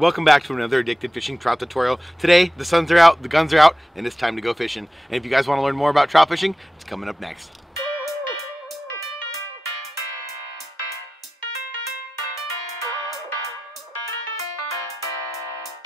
Welcome back to another Addicted Fishing Trout tutorial. Today, the suns are out, the guns are out, and it's time to go fishing. And if you guys want to learn more about trout fishing, it's coming up next.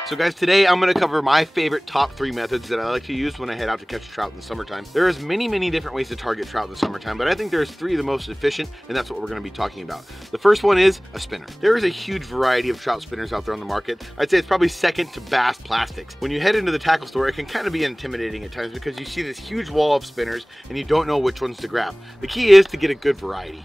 So guys, today I'm gonna cover my favorite top three methods that I like to use when I head out to catch trout in the summertime. There's many, many different ways to target trout in the summertime, but I think there's three of the most efficient, and that's what we're gonna be talking about. The first one is a spinner. There is a huge variety of trout spinners out there on the market. I'd say it's probably second to Bass Plastics. When you head into the tackle store, it can kind of be intimidating at times because you see this huge wall of spinners and you don't know which ones to grab. The key is to get a good variety.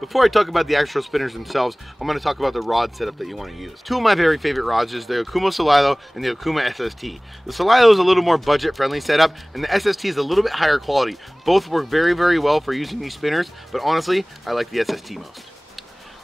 Before I talk about the actual spinners themselves, I'm going to talk about the rod setup that you want to use. Two of my very favorite rods is the Okuma Celilo and the Okuma SST. The Celilo is a little more budget friendly setup and the SST is a little bit higher quality. Both work very, very well for using these spinners, but honestly, I like the SST most.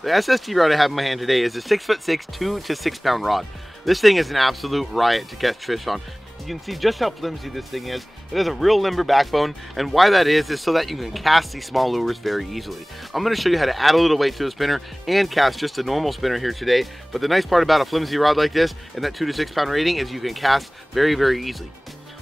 The SST rod I have in my hand today is a six foot six, two to six pound rod. This thing is an absolute riot to catch fish on. You can see just how flimsy this thing is. It has a real limber backbone, and why that is, is so that you can cast these small lures very easily. I'm gonna show you how to add a little weight to a spinner and cast just a normal spinner here today. But the nice part about a flimsy rod like this and that two to six pound rating is you can cast very, very easily.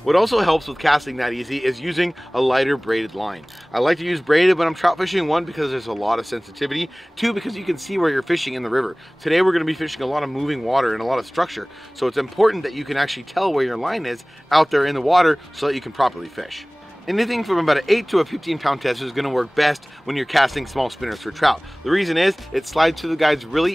What also helps with casting that easy is using a lighter braided line. I like to use braided when I'm trout fishing, one, because there's a lot of sensitivity, two, because you can see where you're fishing in the river. Today we're gonna be fishing a lot of moving water and a lot of structure, so it's important that you can actually tell where your line is out there in the water so that you can properly fish. Anything from about an 8 to a 15 pound test is going to work best when you're casting small spinners for trout. The reason is it slides through the guides really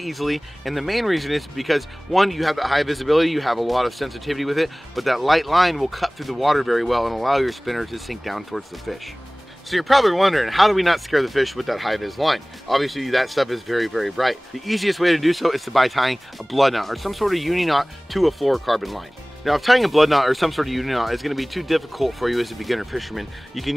easily and the main reason is because one, you have that high visibility, you have a lot of sensitivity with it, but that light line will cut through the water very well and allow your spinner to sink down towards the fish. So you're probably wondering, how do we not scare the fish with that high vis line? Obviously that stuff is very, very bright. The easiest way to do so is to by tying a blood knot or some sort of uni knot to a fluorocarbon line. Now if tying a blood knot or some sort of uni knot is going to be too difficult for you as a beginner fisherman, you can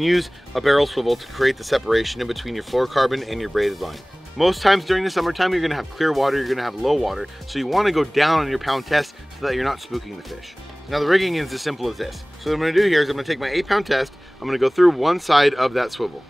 use a barrel swivel to create the separation in between your fluorocarbon and your braided line. Most times during the summertime, you're gonna have clear water, you're gonna have low water, so you wanna go down on your pound test so that you're not spooking the fish. Now the rigging is as simple as this. So what I'm gonna do here is I'm gonna take my eight pound test, I'm gonna go through one side of that swivel.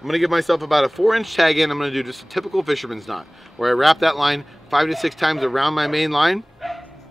I'm gonna give myself about a four inch tag in, I'm gonna do just a typical fisherman's knot, where I wrap that line five to six times around my main line,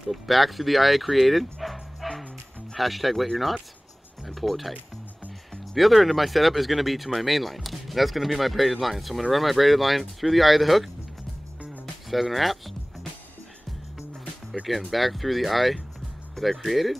Go back through the eye I created, hashtag wet your knots, and pull it tight. The other end of my setup is gonna be to my main line. That's gonna be my braided line. So I'm gonna run my braided line through the eye of the hook, seven wraps. Again, back through the eye that I created,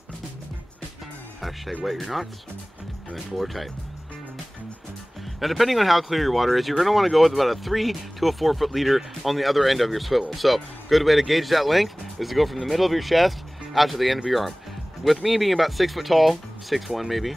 hashtag wet your knots, and then pull her tight. Now depending on how clear your water is, you're gonna to wanna to go with about a three to a four foot leader on the other end of your swivel. So good way to gauge that length is to go from the middle of your chest out to the end of your arm. With me being about six foot tall, six one maybe,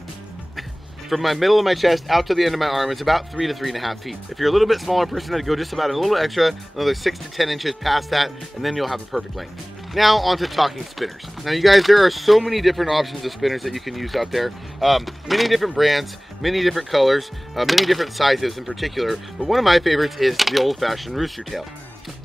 from my middle of my chest out to the end of my arm is about three to three and a half feet. If you're a little bit smaller person, I'd go just about a little extra, another six to 10 inches past that, and then you'll have a perfect length. Now onto talking spinners. Now you guys, there are so many different options of spinners that you can use out there. Um, many different brands, many different colors, uh, many different sizes in particular. But one of my favorites is the old fashioned rooster tail.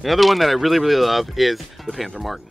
Another one that I really, really love is the Panther Martin.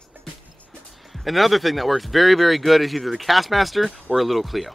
And another thing that works very, very good is either the Kastmaster or a little Cleo.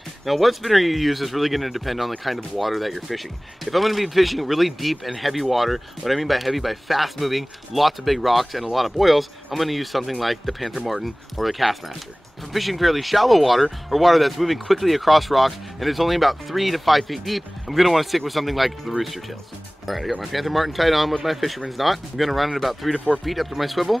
Now what spinner you use is really going to depend on the kind of water that you're fishing. If I'm going to be fishing really deep and heavy water, what I mean by heavy by fast moving, lots of big rocks and a lot of boils, I'm going to use something like the Panther Martin or the Kastmaster. If I'm fishing fairly shallow water or water that's moving quickly across rocks and it's only about three to five feet deep, I'm going to want to stick with something like the Rooster Tails. All right, I got my Panther Martin tied on with my fisherman's knot. I'm going to run it about three to four feet up to my swivel.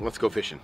Let's go fishing.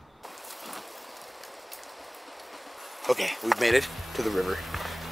Okay, we've made it to the river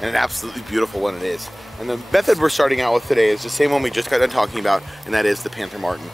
and an absolutely beautiful one it is. And the method we're starting out with today is the same one we just got done talking about, and that is the Panther Martin.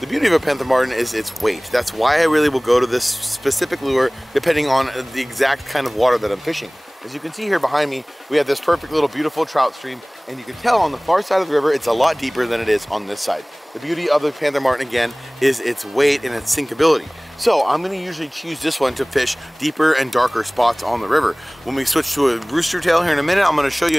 The beauty of a Panther Martin is its weight. That's why I really will go to this specific lure depending on the exact kind of water that I'm fishing. As you can see here behind me, we have this perfect little beautiful trout stream, and you can tell on the far side of the river, it's a lot deeper than it is on this side. The beauty of the Panther Martin, again, is its weight and its sinkability. So I'm gonna usually choose this one to fish deeper and darker spots on the river. When we switch to a rooster tail here in a minute, I'm gonna show you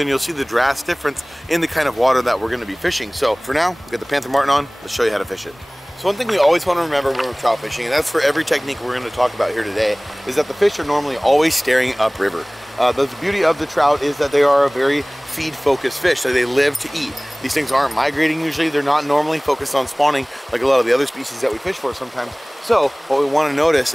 and you'll see the drastic difference in the kind of water that we're gonna be fishing. So for now, we'll get the Panther Martin on, let's show you how to fish it. So one thing we always want to remember when we're trout fishing, and that's for every technique we're going to talk about here today, is that the fish are normally always staring upriver. Uh, the beauty of the trout is that they are a very feed focused fish, so they live to eat. These things aren't migrating usually, they're not normally focused on spawning like a lot of the other species that we fish for sometimes. So what we want to notice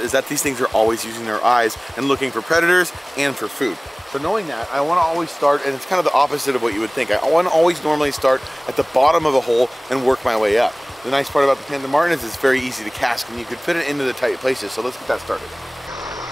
is that these things are always using their eyes and looking for predators and for food. So knowing that, I want to always start, and it's kind of the opposite of what you would think. I want to always normally start at the bottom of a hole and work my way up. The nice part about the Panther Martin is it's very easy to cast and you can fit it into the tight places. So let's get that started.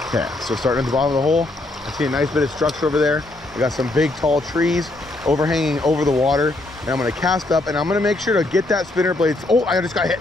Okay, so starting at the bottom of the hole, I see a nice bit of structure over there. We got some big tall trees overhanging over the water. And I'm gonna cast up and I'm gonna make sure to get that spinner blades. Oh, I just got hit.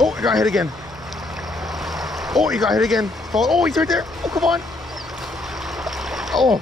Oh, I got hit again. Oh, he got hit again. Oh, he's right there. Oh, come on. Oh,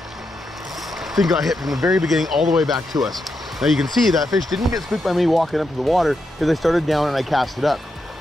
thing got hit from the very beginning all the way back to us. Now you can see that fish didn't get spooked by me walking up to the water because I started down and I cast it up.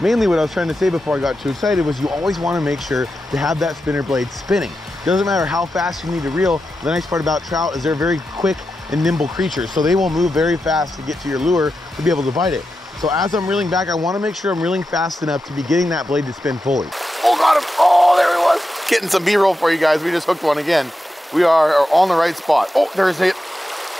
Mainly what I was trying to say before I got too excited was you always want to make sure to have that spinner blade spinning. Doesn't matter how fast you need to reel. The nice part about trout is they're very quick and nimble creatures. So they will move very fast to get to your lure to be able to bite it. So as I'm reeling back, I want to make sure I'm reeling fast enough to be getting that blade to spin fully. Oh, got him. Oh, there he was. Getting some B-roll for you guys. We just hooked one again. We are, are on the right spot. Oh, there's a,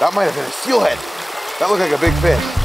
that might have been a steelhead. That looked like a big fish.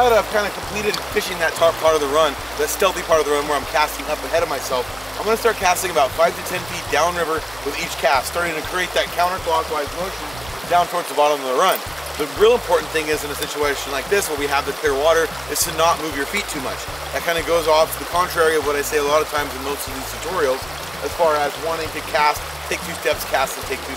Now that I've kind of completed fishing that top part of the run, that stealthy part of the run where I'm casting up ahead of myself, I'm gonna start casting about five to 10 feet downriver with each cast, starting to create that counterclockwise motion down towards the bottom of the run. The real important thing is in a situation like this where we have the clear water is to not move your feet too much. That kind of goes off to the contrary of what I say a lot of times in most of these tutorials as far as wanting to cast, take two steps, cast and take two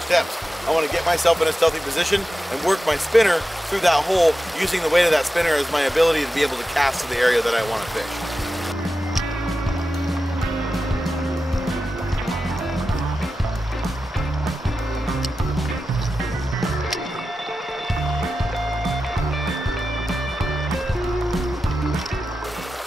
steps. I want to get myself in a stealthy position and work my spinner through that hole using the weight of that spinner as my ability to be able to cast to the area that I want to fish.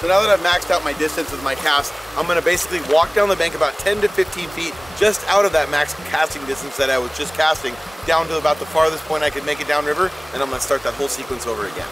So now that I've maxed out my distance with my cast, I'm gonna basically walk down the bank about 10 to 15 feet just out of that max casting distance that I was just casting down to about the farthest point I could make it downriver and I'm gonna start that whole sequence over again.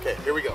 Okay, here we go.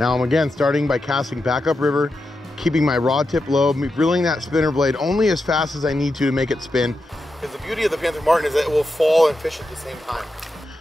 Now I'm again starting by casting back upriver, keeping my rod tip low, reeling that spinner blade only as fast as I need to to make it spin. Because the beauty of the Panther Martin is that it will fall and fish at the same time.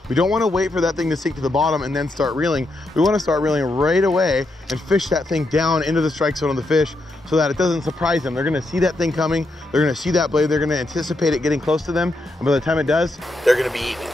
We don't want to wait for that thing to sink to the bottom and then start reeling. We want to start reeling right away and fish that thing down into the strike zone of the fish so that it doesn't surprise them. They're going to see that thing coming. They're going to see that blade. They're going to anticipate it getting close to them. And by the time it does, they're going to be eating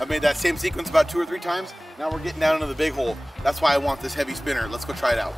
I've made that same sequence about two or three times. Now we're getting down into the big hole. That's why I want this heavy spinner. Let's go try it out.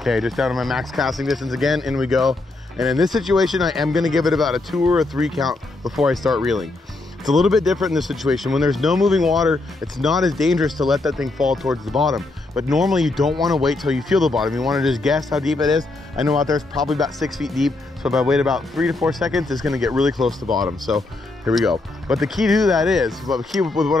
Okay, just down to my max casting distance again, in we go. And in this situation, I am gonna give it about a two or a three count before I start reeling. It's a little bit different in this situation. When there's no moving water, it's not as dangerous to let that thing fall towards the bottom. But normally you don't wanna wait till you feel the bottom. You wanna just guess how deep it is. I know out there it's probably about six feet deep. So if I wait about three to four seconds, it's gonna get really close to bottom. So here we go. But the key to that is, but the key with what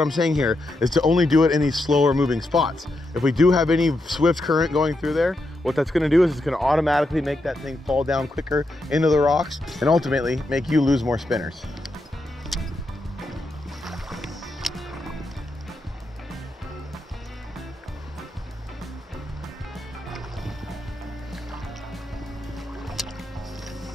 I'm saying here is to only do it in these slower moving spots. If we do have any swift current going through there, what that's gonna do is it's gonna automatically make that thing fall down quicker into the rocks and ultimately make you lose more spinners.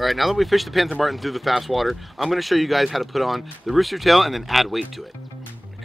All right, now that we fished the Panther Martin through the fast water, I'm gonna show you guys how to put on the rooster tail and then add weight to it.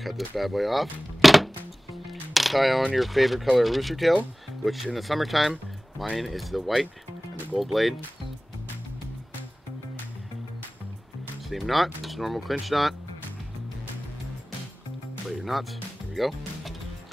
Cut this bad boy off. Tie on your favorite color rooster tail, which in the summertime, mine is the white and the gold blade. Same knot, just normal clinch knot. Play your knots, here we go.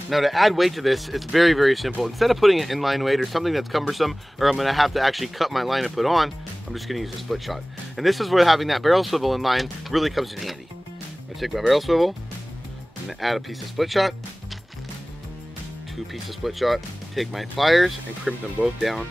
Now to add weight to this, it's very, very simple. Instead of putting an inline weight or something that's cumbersome, or I'm gonna have to actually cut my line and put on, I'm just gonna use a split shot. And this is where having that barrel swivel in line really comes in handy. I take my barrel swivel, gonna add a piece of split shot, two pieces of split shot, take my pliers and crimp them both down.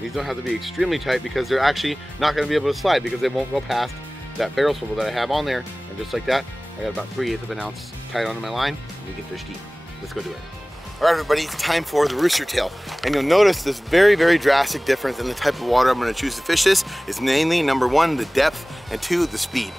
These don't have to be extremely tight because they're actually not gonna be able to slide because they won't go past that barrel swivel that I have on there. And just like that, I got about 3 eighths of an ounce tied onto my line, and we can fish deep. Let's go do it. All right, everybody, it's time for the rooster tail. And you'll notice this very, very drastic difference in the type of water I'm gonna choose to fish this is mainly number one, the depth, and two, the speed.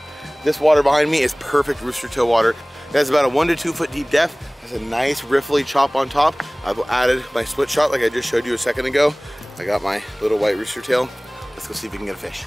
This water behind me is perfect rooster tail water. It has about a one to two foot deep depth. Has a nice riffly chop on top. I've added my split shot like I just showed you a second ago. I got my little white rooster tail. Let's go see if we can get a fish.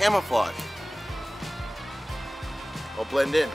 Camouflage. I'll blend in.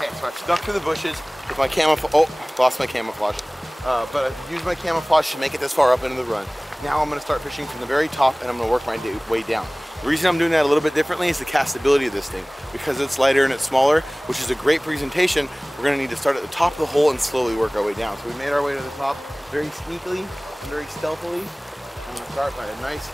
Okay, so I've stuck to the bushes with my camouflage. Oh, lost my camouflage. Uh, but I've used my camouflage to make it this far up into the run. Now I'm gonna start fishing from the very top and I'm gonna work my way down. The reason I'm doing that a little bit differently is the castability of this thing. Because it's lighter and it's smaller, which is a great presentation, we're gonna need to start at the top of the hole and slowly work our way down. So we made our way to the top very sneakily and very stealthily. I'm gonna start by a nice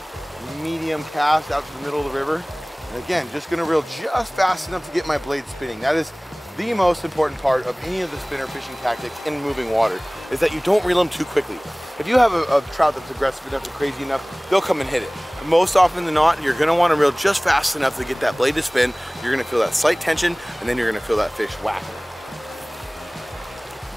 medium cast out to the middle of the river. And again, just gonna reel just fast enough to get my blade spinning. That is the most important part of any of the spinner fishing tactics in moving water is that you don't reel them too quickly. If you have a, a trout that's aggressive enough and crazy enough, they'll come and hit it. Most often than not, you're gonna wanna reel just fast enough to get that blade to spin. You're gonna feel that slight tension, and then you're gonna feel that fish whack.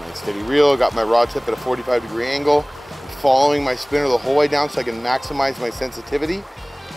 Nice steady reel, got my rod tip at a 45 degree angle. I'm following my spinner the whole way down so I can maximize my sensitivity.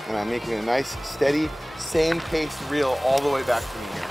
And I'm making a nice, steady, same pace reel all the way back to me here.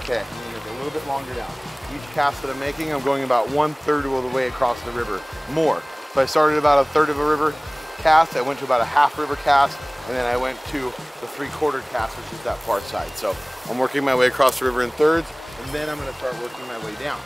Okay, I'm gonna make a little bit longer down. Each cast that I'm making, I'm going about one third of the way across the river, more. So I started about a third of a river cast, I went to about a half river cast, and then I went to the three quarter cast, which is that far side. So I'm working my way across the river in thirds, and then I'm gonna start working my way down.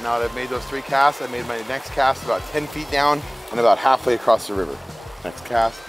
Now that I've made those three casts, I made my next cast about 10 feet down and about halfway across the river. Next cast,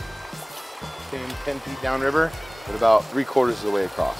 same 10 feet downriver, about three quarters of the way across.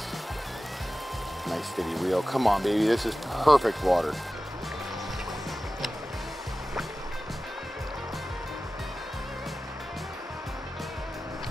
Nice steady reel. Come on, baby. This is perfect water.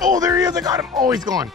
Oh, there he is. I got him. Oh, he's gone.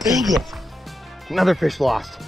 Dang it. Another fish lost.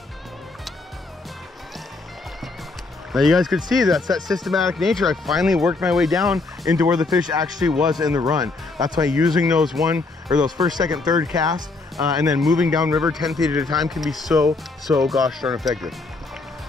Now you guys could see that's that systematic nature. I finally worked my way down into where the fish actually was in the run. That's why using those one or those first, second, third casts uh, and then moving down river 10 feet at a time can be so, so gosh darn effective.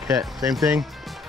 Okay, same thing.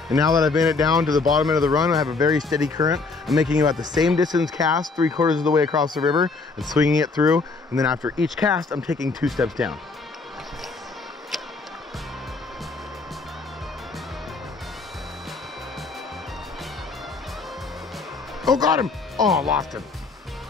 And now that I've made it down to the bottom end of the run, I have a very steady current. I'm making about the same distance cast, three quarters of the way across the river and swinging it through. And then after each cast, I'm taking two steps down. Oh, got him. Oh, lost him.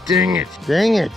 Dang it. Dang it.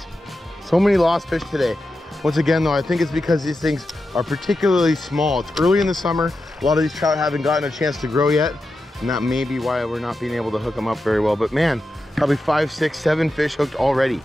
So many lost fish today. Once again though, I think it's because these things are particularly small. It's early in the summer. A lot of these trout haven't gotten a chance to grow yet. And that may be why we're not being able to hook them up very well. But man, probably five, six, seven fish hooked already.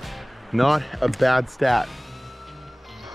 Not a bad stat.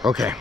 Okay,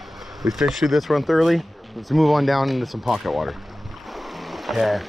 we fished through this run thoroughly. Let's move on down into some pocket water. Yeah,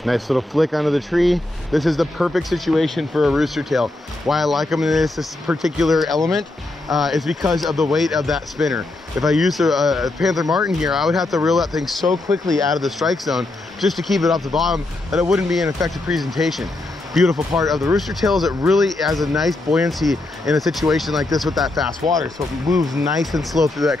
nice little flick under the tree. This is the perfect situation for a rooster tail. Why I like them in this, this particular element uh, is because of the weight of that spinner. If I used a, a, Panther Martin here, I would have to reel that thing so quickly out of the strike zone just to keep it off the bottom that it wouldn't be an effective presentation. Beautiful part of the rooster tail is it really has a nice buoyancy in a situation like this with that fast water. So it moves nice and slow through that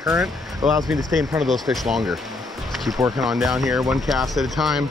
current. Allows me to stay in front of those fish longer. Just keep working on down here, one cast at a time.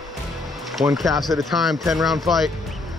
One cast at a time, 10 round fight.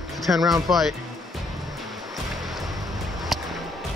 It's a 10 round fight.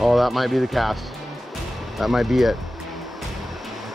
Oh, that might be the cast. That might be it.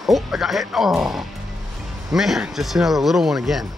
Oh, I got hit. Oh, man, just another little one again.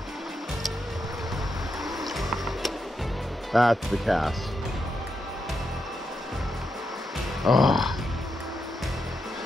That's the cast. Oh,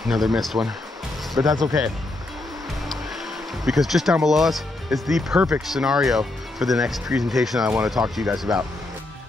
another missed one. But that's okay. Because just down below us is the perfect scenario for the next presentation I want to talk to you guys about.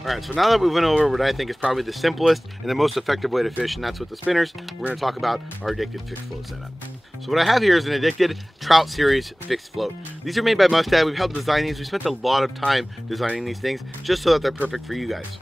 All right, so now that we went over what I think is probably the simplest and the most effective way to fish, and that's with the spinners, we're gonna talk about our addicted fixed float setup. So what I have here is an addicted trout series fixed float. These are made by Mustad. We've helped design these. We spent a lot of time designing these things just so that they're perfect for you guys.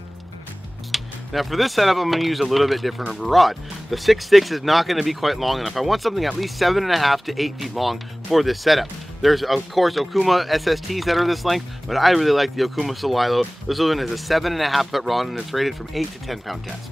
Now for this setup, I'm gonna use a little bit different of a rod. The six six is not gonna be quite long enough. I want something at least seven and a half to eight feet long for this setup. There's of course Okuma SSTs that are this length, but I really like the Okuma Celilo. This one is a seven and a half foot rod and it's rated from eight to 10 pound test.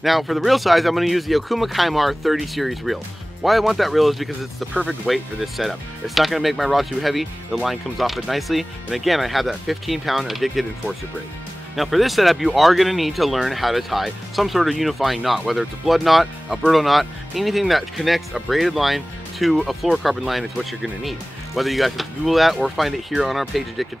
Now for the reel size, I'm gonna use the Okuma Ceymar 30 series reel. Why I want that reel is because it's the perfect weight for this setup. It's not gonna make my rod too heavy, the line comes off it nicely, and again, I have that 15 pound addicted enforcer braid. Now for this setup, you are gonna need to learn how to tie some sort of unifying knot, whether it's a blood knot, a Berto knot, anything that connects a braided line to a fluorocarbon line is what you're gonna need. Whether you guys Google that or find it here on our page, Addicted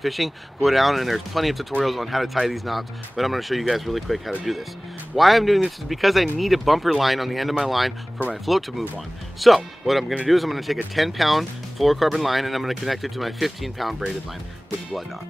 Fishing, go down and there's plenty of tutorials on how to tie these knots, but I'm gonna show you guys really quick how to do this. Why I'm doing this is because I need a bumper line on the end of my line for my float to move on. So what I'm gonna do is I'm gonna take a 10 pound fluorocarbon line and I'm gonna connect it to my 15 pound braided line with the blood knot.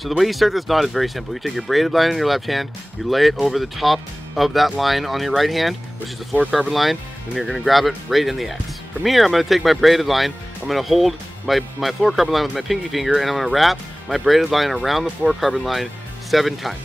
So the way you start this knot is very simple. You take your braided line in your left hand, you lay it over the top of that line on your right hand, which is the fluorocarbon line, and you're gonna grab it right in the X. From here, I'm gonna take my braided line, I'm gonna hold my, my fluorocarbon line with my pinky finger, and I'm gonna wrap my braided line around the fluorocarbon line seven times.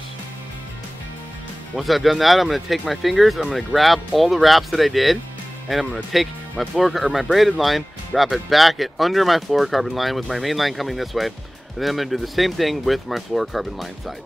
Once I've done that, I'm gonna take my fingers, I'm gonna grab all the wraps that I did, and I'm gonna take my fluor or my braided line, wrap it back and under my fluorocarbon line with my main line coming this way, and then I'm gonna do the same thing with my fluorocarbon line side.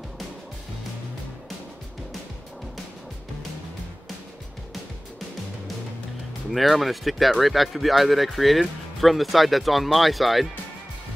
From there, I'm gonna stick that right back to the eye that I created from the side that's on my side.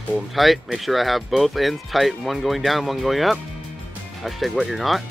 Pull them tight, make sure I have both ends tight, one going down, one going up. Hashtag wet your knot.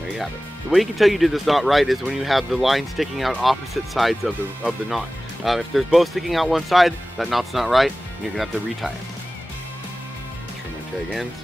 There you have it. The way you can tell you did this knot right is when you have the line sticking out opposite sides of the, of the knot. Uh, if there's both sticking out one side, that knot's not right, and you're gonna have to retie it tag ends.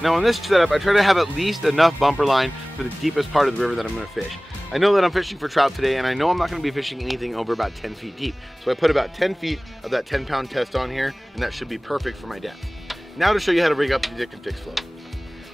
Now on this setup, I try to have at least enough bumper line for the deepest part of the river that I'm gonna fish. I know that I'm fishing for trout today and I know I'm not gonna be fishing anything over about 10 feet deep. So I put about 10 feet of that 10 pound test on here and that should be perfect for my depth. Now to show you how to rig up the Addicted Fix Float.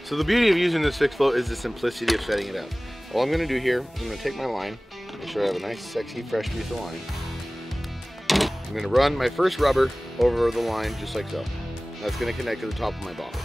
So the beauty of using this fix float is the simplicity of setting it up. All I'm gonna do here is I'm gonna take my line, make sure I have a nice, sexy, fresh piece of line. I'm gonna run my first rubber over the line just like so. That's gonna connect to the top of my bobber.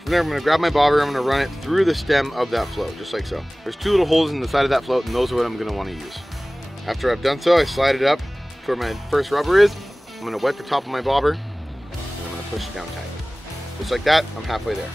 From there, I'm gonna grab my bobber, I'm gonna run it through the stem of that float, just like so. There's two little holes in the side of that float, and those are what I'm gonna wanna use. After I've done so, I slide it up to where my first rubber is. I'm gonna wet the top of my bobber, and I'm gonna push it down tight. Just like that, I'm halfway there.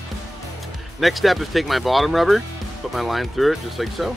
Next step is take my bottom rubber, put my line through it, just like so.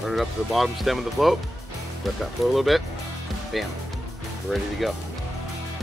Run it up to the bottom stem of the float, let that float a little bit, bam, we're ready to go.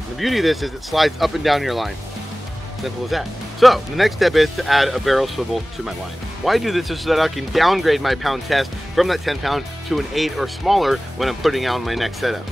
The beauty of this is it slides up and down your line. Simple as that. So the next step is to add a barrel swivel to my line. Why I do this is so that I can downgrade my pound test from that 10 pound to an eight or smaller when I'm putting out my next setup.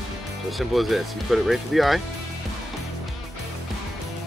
So simple as this, you put it right through the eye,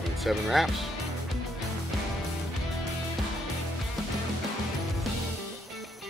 and seven wraps.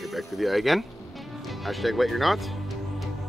Get back to the eye again. Hashtag wet your knots.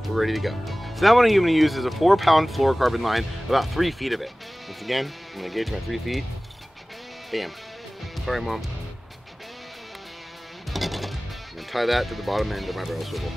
We're ready to go. So now what I'm to use is a four pound fluorocarbon line, about three feet of it. Once again, I'm to gauge my three feet. Bam. Sorry, mom. I'm to tie that to the bottom end of my barrel swivel.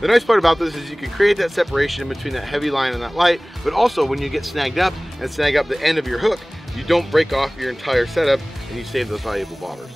The nice part about this is you can create that separation between that heavy line and that light, but also when you get snagged up and snag up the end of your hook, you don't break off your entire setup and you save those valuable bobbers.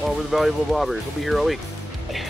All over the valuable bobbers. We'll be here all week.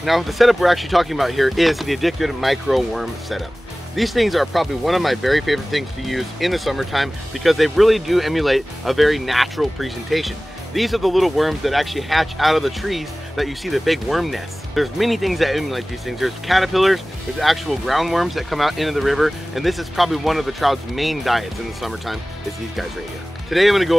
Now the setup we're actually talking about here is the Addicted Micro Worm setup. These things are probably one of my very favorite things to use in the summertime because they really do emulate a very natural presentation. These are the little worms that actually hatch out of the trees that you see the big worm nests. There's many things that emulate these things. There's caterpillars, there's actual ground worms that come out into the river, and this is probably one of the trout's main diets in the summertime is these guys right here. Today I'm gonna go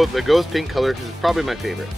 with the ghost pink color because it's probably my favorite.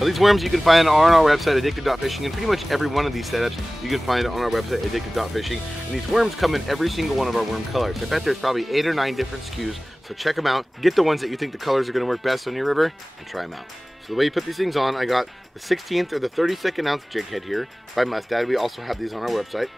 Now these worms you can find on our website, addicted.fishing, and pretty much every one of these setups you can find on our website, addicted.fishing. And these worms come in every single one of our worm colors. I bet there's probably eight or nine different SKUs, so check them out. Get the ones that you think the colors are gonna work best on your river, and try them out. So the way you put these things on, I got the 16th or the 32nd ounce jig head here by Mustad. We also have these on our website.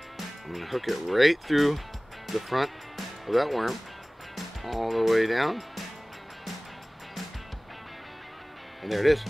I'm gonna hook it right through the front of that worm, all the way down. And there it is.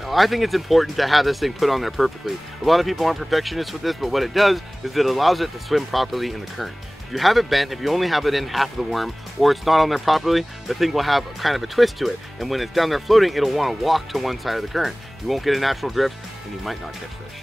Now, I think it's important to have this thing put on there perfectly. A lot of people aren't perfectionists with this, but what it does is it allows it to swim properly in the current. If you have it bent, if you only have it in half of the worm, or it's not on there properly, the thing will have kind of a twist to it. And when it's down there floating, it'll want to walk to one side of the current. You won't get a natural drift, and you might not catch fish.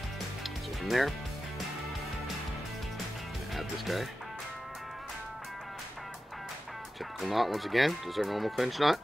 So from there, add this guy. Typical knot once again, is our normal clinch knot.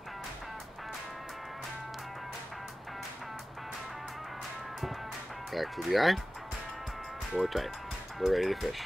Back to the eye. Pull it tight. We're ready to fish.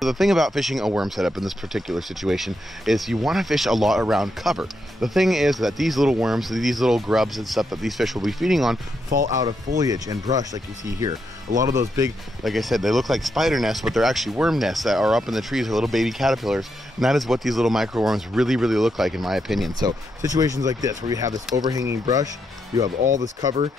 The thing about fishing a worm setup in this particular situation is you want to fish a lot around cover. The thing is that these little worms, these little grubs and stuff that these fish will be feeding on fall out of foliage and brush like you see here. A lot of those big, like I said, they look like spider nests, but they're actually worm nests that are up in the trees or little baby caterpillars. And that is what these little microworms really, really look like in my opinion. So situations like this where you have this overhanging brush, you have all this cover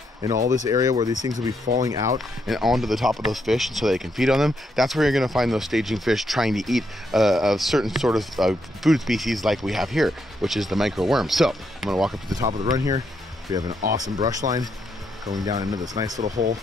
and all this area where these things will be falling out and onto the top of those fish so they can feed on them. That's where you're gonna find those staging fish trying to eat uh, a certain sort of uh, food species like we have here, which is the micro worm. So I'm gonna walk up to the top of the run here. We have an awesome brush line going down into this nice little hole.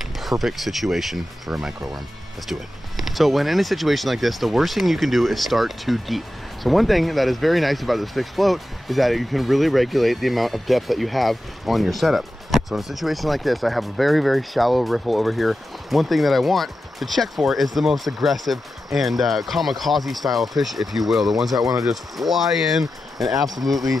Perfect situation for a micro worm. Let's do it. So when in a situation like this, the worst thing you can do is start too deep. So one thing that is very nice about this fixed float is that you can really regulate the amount of depth that you have on your setup. So in a situation like this, I have a very, very shallow riffle over here. One thing that I want to check for is the most aggressive and uh, kamikaze style fish, if you will. The ones that want to just fly in and absolutely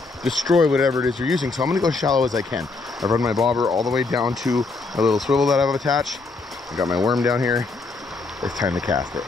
destroy whatever it is you're using. So I'm gonna go shallow as I can. I've run my bobber all the way down to a little swivel that I've attached. I got my worm down here. It's time to cast it.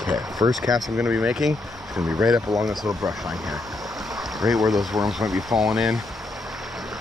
Okay, first cast I'm gonna be making is gonna be right up along this little brush line here. Right where those worms might be falling in.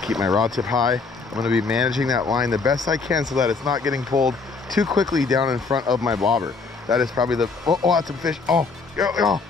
Keep my rod tip high. I'm gonna be managing that line the best I can so that it's not getting pulled too quickly down in front of my bobber. That is probably the, oh, oh that's a fish. Oh, oh, oh.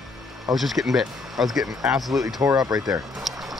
I was just getting bit. I was getting absolutely tore up right there.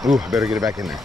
Ooh, I better get it back in there.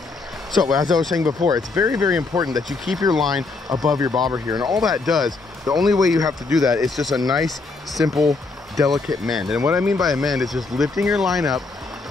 So as I was saying before, it's very, very important that you keep your line above your bobber here. And all that does, the only way you have to do that is just a nice, simple, delicate mend. And what I mean by a mend is just lifting your line up,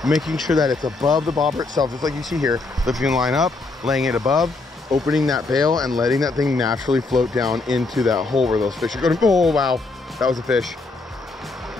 making sure that it's above the bobber itself, just like you see here, lifting the line up, laying it above, opening that bail and letting that thing naturally float down into that hole where those fish are going. Oh, wow, that was a fish.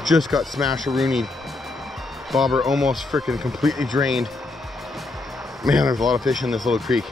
Just got smashed a rooney. Bobber almost freaking completely drained. Man, there's a lot of fish in this little creek.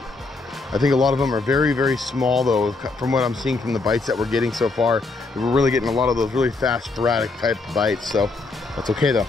I think a lot of them are very, very small though, from what I'm seeing from the bites that we're getting so far. We're really getting a lot of those really fast, sporadic type bites, so that's okay though.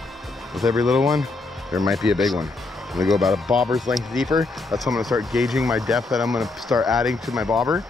With every little one, there might be a big one. I'm gonna go about a bobber's length deeper. That's how I'm gonna start gauging my depth that I'm gonna start adding to my bobber.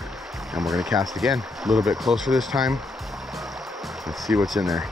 And we're gonna cast again. A little bit closer this time. Let's see what's in there.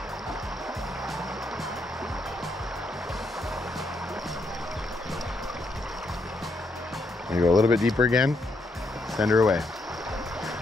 Go a little bit deeper again, send her away.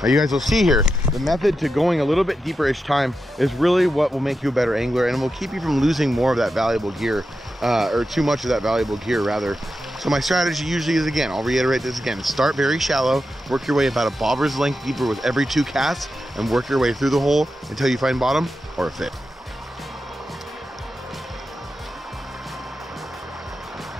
Now you guys will see here, the method to going a little bit deeper each time is really what will make you a better angler and will keep you from losing more of that valuable gear, uh, or too much of that valuable gear rather. So my strategy usually is again, I'll reiterate this again, start very shallow, work your way about a bobber's length deeper with every two casts, and work your way through the hole until you find bottom or a fit.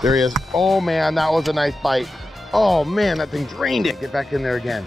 There he is. Oh man, that was a nice bite. Oh man, that thing drained it. Get back in there again.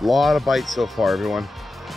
A lot of bites so far, everyone.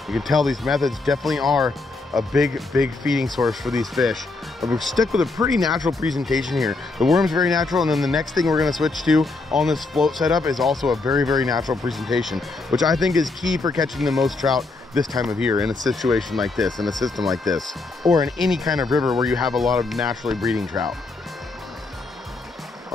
You can tell these methods definitely are a big, big feeding source for these fish. But we're stuck with a pretty natural presentation here. The worm's very natural, and then the next thing we're gonna switch to on this float setup is also a very, very natural presentation, which I think is key for catching the most trout this time of year in a situation like this, in a system like this, or in any kind of river where you have a lot of naturally breeding trout.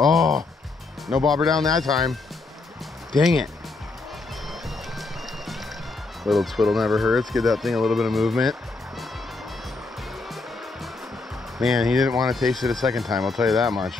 Oh, no bobber down that time. Dang it. Little twiddle never hurts. Give that thing a little bit of movement. Man, he didn't want to taste it a second time, I'll tell you that much.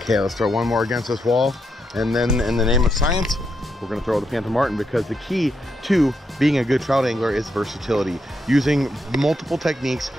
Okay, let's throw one more against this wall. And then in the name of science, we're gonna throw the Panther Martin because the key to being a good trout angler is versatility. Using multiple techniques,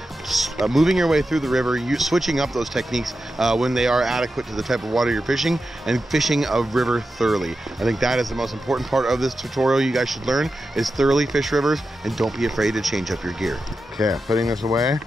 uh, moving your way through the river, you, switching up those techniques uh, when they are adequate to the type of water you're fishing, and fishing a river thoroughly. I think that is the most important part of this tutorial you guys should learn, is thoroughly fish rivers, and don't be afraid to change up your gear. Okay, putting this away.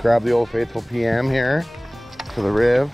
Grab the old faithful PM here to the rib.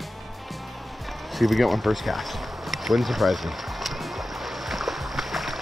See if we get one first cast. Wouldn't surprise me.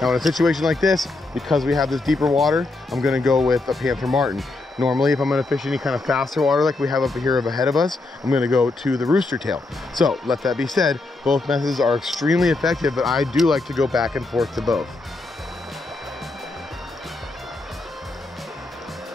Now in a situation like this, because we have this deeper water, I'm gonna go with a Panther Martin. Normally, if I'm gonna fish any kind of faster water like we have up here ahead of us, I'm gonna go to the rooster tail. So, let that be said, both methods are extremely effective, but I do like to go back and forth to both.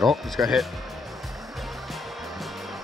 Oh, just got hit.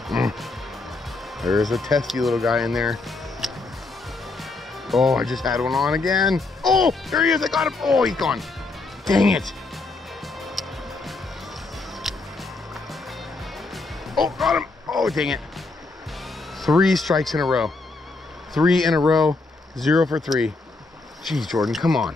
Mm. There's a testy little guy in there. Oh, I just had one on again. Oh, there he is. I got him. Oh, he's gone. Dang it. Oh, got him. Oh, dang it. Three strikes in a row. Three in a row. Zero for three. Jeez, Jordan, come on.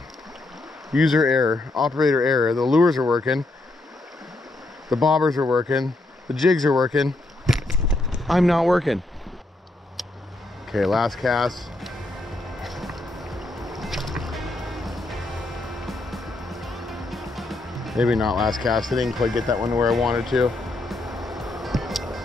User error, operator error. The lures are working. The bobbers are working. The jigs are working. I'm not working. Okay, last cast. Maybe not last cast. I didn't quite get that one to where I wanted to.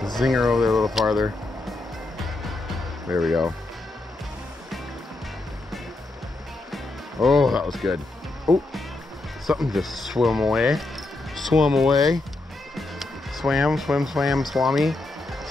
Zinger over there a little farther. There we go. Oh, that was good. Oh, something just swim away. Swim away. Swam, swim, swam, swami.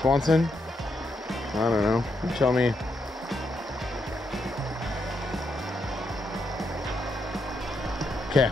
Swanson. I don't know. You tell me. Okay.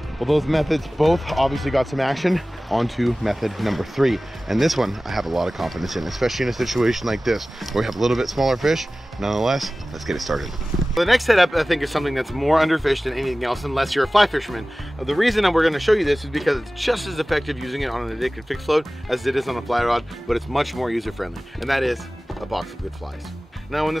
Those methods both obviously got some action. On to method number three. And this one I have a lot of confidence in, especially in a situation like this where we have a little bit smaller fish. Nonetheless, let's get it started. The next setup I think is something that's more underfished than anything else unless you're a fly fisherman. Uh, the reason that we're going to show you this is because it's just as effective using it on an addicted fixed float as it is on a fly rod, but it's much more user friendly. And that is a box of good flies. Now in the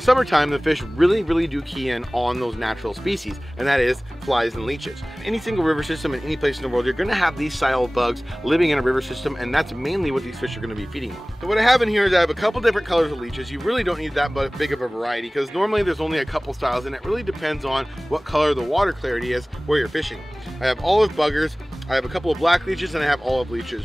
summertime, the fish really, really do key in on those natural species, and that is flies and leeches. Any single river system in any place in the world, you're gonna have these style of bugs living in a river system, and that's mainly what these fish are gonna be feeding on. So what I have in here is I have a couple different colors of leeches. You really don't need that big of a variety, because normally there's only a couple styles, and it really depends on what color the water clarity is where you're fishing. I have olive buggers, I have a couple of black leeches, and I have olive leeches.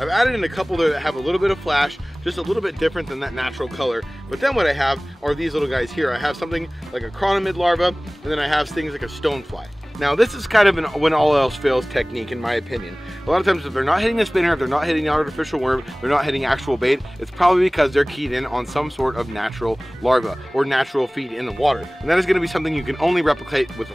I've added in a couple there that have a little bit of flash, just a little bit different than that natural color. But then what I have are these little guys here. I have something like a chironomid larva, and then I have things like a stonefly. Now this is kind of an when all else fails technique in my opinion. A lot of times if they're not hitting the spinner, if they're not hitting the artificial worm, they're not hitting actual bait, it's probably because they're keyed in on some sort of natural larva or natural feed in the water. And that is gonna be something you can only replicate with a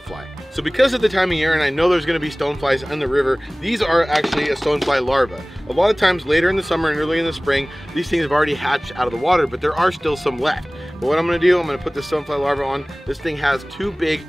fly. So because of the time of year and I know there's gonna be stoneflies in the river, these are actually a stonefly larva. A lot of times later in the summer and early in the spring, these things have already hatched out of the water, but there are still some left. But what I'm gonna do, I'm gonna put this stonefly larva on. This thing has two big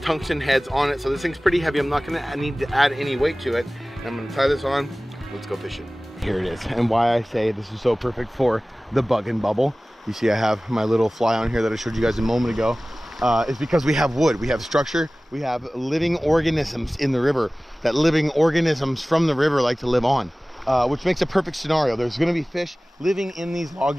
tungsten heads on it. So this thing's pretty heavy. I'm not gonna need to add any weight to it. I'm gonna tie this on. Let's go fishing. Here it is. And why I say this is so perfect for the bug and bubble. You see I have my little fly on here that I showed you guys a moment ago. Uh, is because we have wood, we have structure, we have living organisms in the river that living organisms from the river like to live on uh, which makes a perfect scenario. There's going to be fish living in these log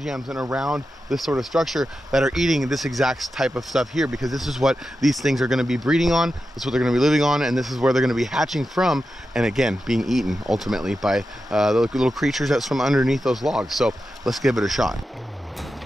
jams and around this sort of structure that are eating this exact type of stuff here because this is what these things are going to be breeding on. This is what they're going to be living on, and this is where they're going to be hatching from, and again, being eaten ultimately by uh, the little creatures that's from underneath those logs. So let's give it a shot.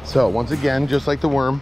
So once again, just like the worm,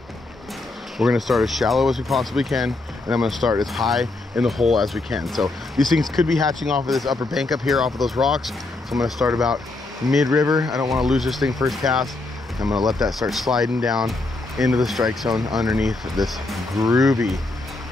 we're going to start as shallow as we possibly can, and I'm going to start as high in the hole as we can. So these things could be hatching off of this upper bank up here, off of those rocks, so I'm gonna start about mid-river. I don't wanna lose this thing first cast. I'm gonna let that start sliding down into the strike zone underneath this groovy,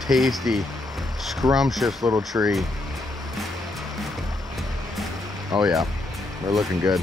tasty, scrumptious little tree. Oh yeah, we're looking good.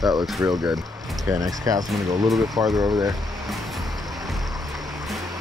That looks real good. Okay, next cast, I'm gonna go a little bit farther over there.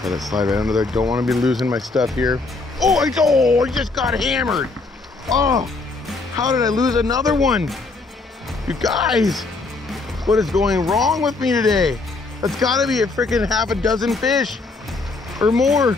Let it slide right under there. Don't wanna be losing my stuff here. Oh, I, oh, I just got hammered. Oh, how did I lose another one? You guys, what is going wrong with me today? That's gotta be a freaking half a dozen fish or more.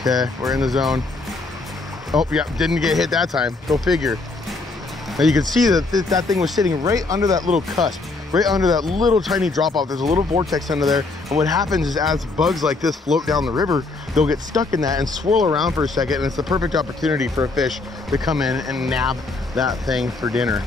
Okay, we're in the zone. Oh, yeah, didn't get hit that time. Go figure. Now you can see that th that thing was sitting right under that little cusp, right under that little tiny drop off. There's a little vortex under there. And what happens is as bugs like this float down the river, they'll get stuck in that and swirl around for a second. And it's the perfect opportunity for a fish to come in and nab that thing for dinner.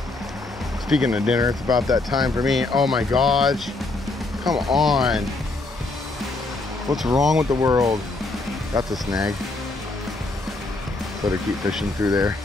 Speaking of dinner, it's about that time for me. Oh my gosh, come on. What's wrong with the world? That's a snag. Better keep fishing through there.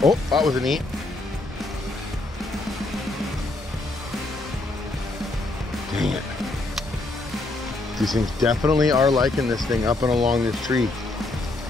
Oh, that was a neat. Dang it. These things definitely are liking this thing up and along this tree.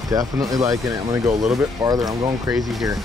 Definitely liking it. I'm gonna go a little bit farther. I'm going crazy here.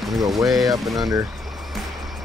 I'm gonna go way up and under.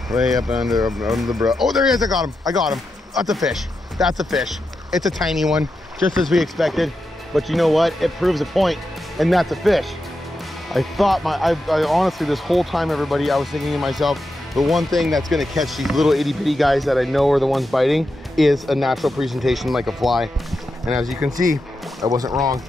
Way up and under, up under the bro. Oh, there he is. I got him. I got him. That's a fish. That's a fish. It's a tiny one, just as we expected. But you know what? It proves a point, and that's a fish. I thought my, I, I honestly, this whole time, everybody, I was thinking to myself, the one thing that's gonna catch these little itty bitty guys that I know are the ones biting is a natural presentation like a fly. And as you can see, I wasn't wrong.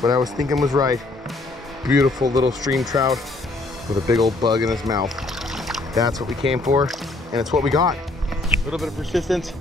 What I was thinking was right. Beautiful little stream trout with a big old bug in his mouth. That's what we came for, and it's what we got. A little bit of persistence,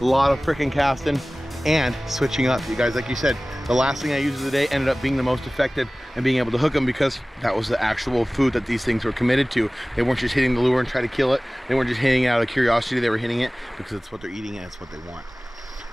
a lot of freaking casting, and switching up. You guys, like you said, the last thing I used of the day ended up being the most effective and being able to hook them because that was the actual food that these things were committed to. They weren't just hitting the lure and trying to kill it. They weren't just hitting it out of curiosity. They were hitting it because it's what they're eating and it's what they want.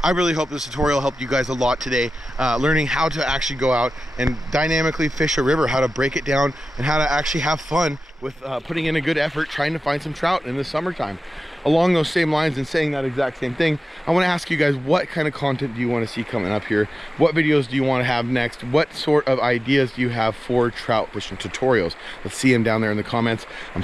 I really hope this tutorial helped you guys a lot today, uh, learning how to actually go out and dynamically fish a river, how to break it down, and how to actually have fun with uh, putting in a good effort trying to find some trout in the summertime. Along those same lines and saying that exact same thing, I want to ask you guys what kind of content do you want to see coming up here? What videos do you want to have next? What sort of ideas do you have for trout fishing tutorials? Let's see them down there in the comments. I'm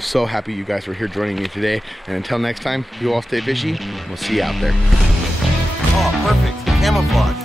so happy you guys were here joining me today. And until next time, you all stay fishy. We'll see you out there. Oh, perfect. Camouflage.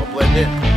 I'll blend in.